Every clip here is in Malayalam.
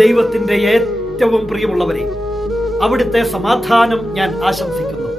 ദൈവത്തിന്റെ ഏറ്റവും പ്രിയമുള്ളവരെ അവിടുത്തെ സമാധാനം ഞാൻ ആശംസിക്കുന്നു.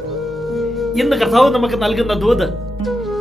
ഇന്ന് കർത്താവ് നമുക്ക് നൽകുന്ന ദൂത്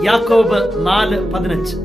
യാക്കോബ് നാല് പതിനഞ്ച്.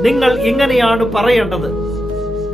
നിങ്ങൾ ഇങ്ങനെയാണ് പറയേണ്ടത്.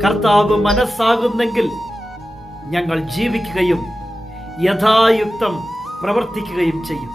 കർത്താവ് മനസ്സാകുന്നെങ്കിൽ ഞങ്ങൾ ജീവിക്കുകയും യഥായുക്തം പ്രവർത്തിക്കുകയും ചെയ്യും.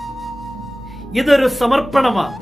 ഇതൊരു സമർപ്പണമാണ്.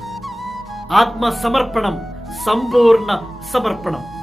ആത്മസമർപ്പണം സമ്പൂർണ സമർപ്പണം.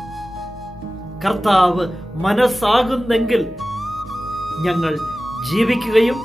കർത്താവ് മനസ്സാകുന്നെങ്കിൽ ഞങ്ങൾ ജീവിക്കുകയും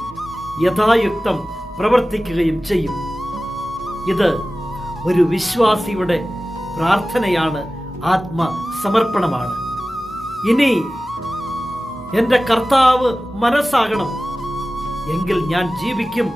യഥായുക്തം പ്രവർത്തിക്കുകയും ചെയ്യും. ഇത് ഒരു വിശ്വാസിയുടെ പ്രാർത്ഥനയാണ് ആത്മസമർപ്പണമാണ്. ഇനി എന്റെ കർത്താവ് മനസ്സാകണം. എങ്കിൽ ഞാൻ ജീവിക്കും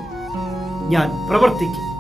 ഞാൻ പ്രവർത്തിക്കും.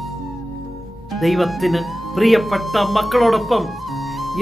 ദൈവത്തിന് പ്രിയപ്പെട്ട മക്കളോടൊപ്പം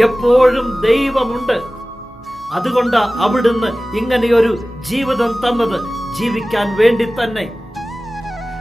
എപ്പോഴും ദൈവമുണ്ട്. അതുകൊണ്ട് അവിടുന്ന് ഇങ്ങനെയൊരു ജീവിതം തന്നത് ജീവിക്കാൻ വേണ്ടി തന്നെ.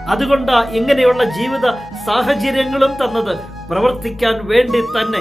അതുകൊണ്ട് ഇങ്ങനെയുള്ള ജീവിത സാഹചര്യങ്ങളും തന്നത് പ്രവർത്തിക്കാൻ വേണ്ടി തന്നെ.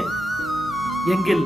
എങ്കിൽ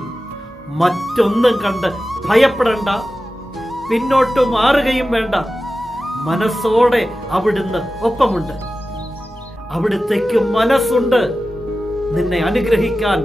മറ്റൊന്നും കണ്ട് ഭയപ്പെടണ്ട. പിന്നോട്ട് മാറുകയും വേണ്ട. മനസ്സോടെ അവിടുന്ന് ഒപ്പമുണ്ട്. അവിടുത്തേക്ക് മനസ്സുണ്ട്. നിന്നെ അനുഗ്രഹിക്കാൻ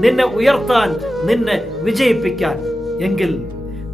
നിന്നെ ഉയർത്താൻ നിന്നെ വിജയിപ്പിക്കാൻ. എങ്കിൽ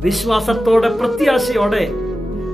വിശ്വാസത്തോടെ പ്രത്യാശയോടെ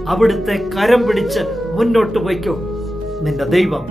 അവിടുത്തെ കരം പിടിച്ച് മുന്നോട്ട് വയ്ക്കൂ. നിന്റെ ദൈവം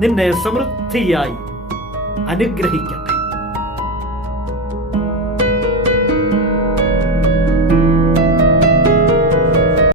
നിന്നെ സമൃദ്ധിയായി അനുഗ്രഹിക്കട്ടെ.